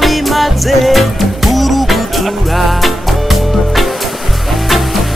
bimaze kurugutura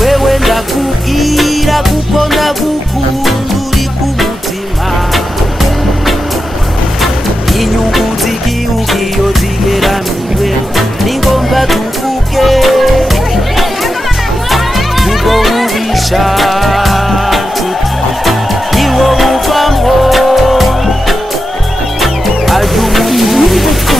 wewe ndakubwira kuko ndagukunda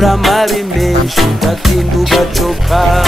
Mvura mabi menshi ndatinduka choka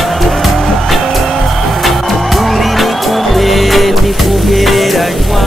Kuri ni kumwe ni kugereranywa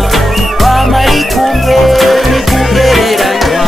Kwama ari kumwe ni kugereranywa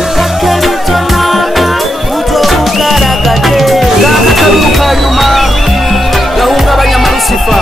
Ukakeruta mama utorukaragate. Ganga karuka nyuma gahungabanya marusifa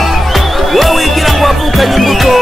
Wowe wigira ngo wavukanye imbuto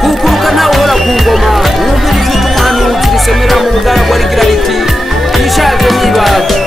kukuruka nawe uhora ku ngoma wumvira ibyo umwana wumvira isomera mu bugara bwo arigira riti Richard de Mibad.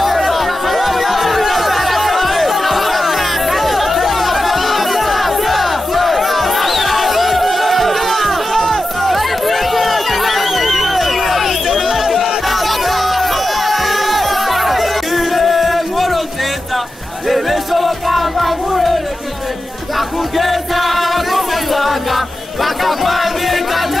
Capaz de cantar.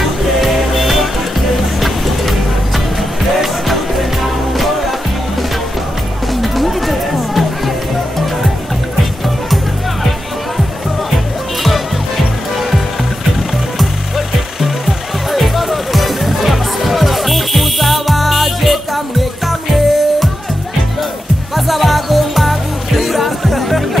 Thank you.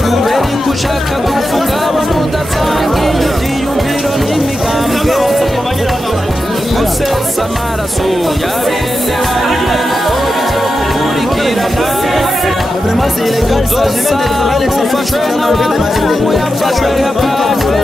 Kubera kushaka kuvuga abo mudasangiye ibyiyumviro n'imigambwe gusesa amaraso ya bene kurikirana uzosanga ufashwe n'amacumu yafashwe yapfashwe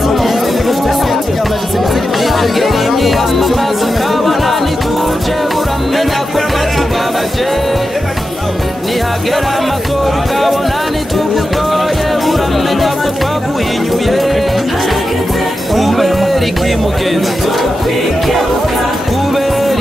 ntihagere imyiyamamaza ukabona nituje uramenya ko batubabaje nihagera amatora ukabona nitugutoye uramenya ko twaguhinyuye kubera iki mugenzi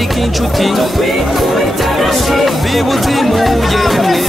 iki inshuti bibuzimuye mwe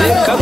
reka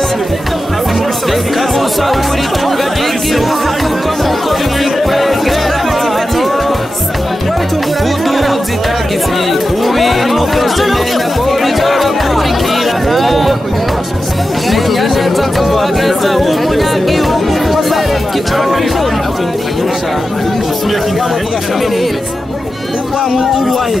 uruwahe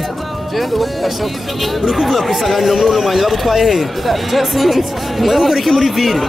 uri kuvuga ku isanganiro muri uno mwanya bagutwaye hehe gukora iki muri vile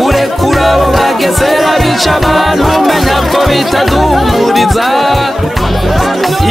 kurekura abo bagesera bica abantu umenya ko bitaduhumuriza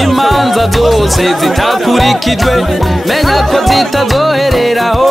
imanza zose zitakurikijwe menya ko zitazohereraho.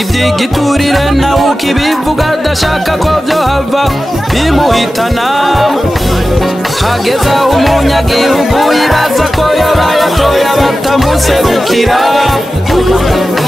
Ibyigiturire nawe ukibivuga adashaka ko byo hava bimuhitana. Hageze aho umunyagihugu yibaza ko yabaye atoya batamuserukira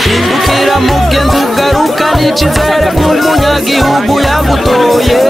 hindukira mugenzi ugaruka n'icizere ku munyagihugu yagutoye.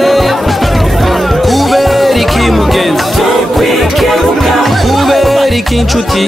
Kubera iki mugenzi? Kubera iki inshuti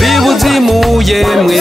bibuzimuye mwe.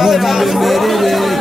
Abo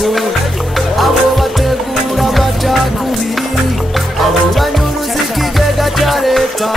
bato abo bategula batakubiri abo banyuruziki gegataleta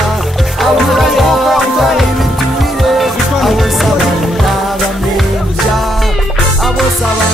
abulayaanga ebitulire abosaba nabamenja abosaba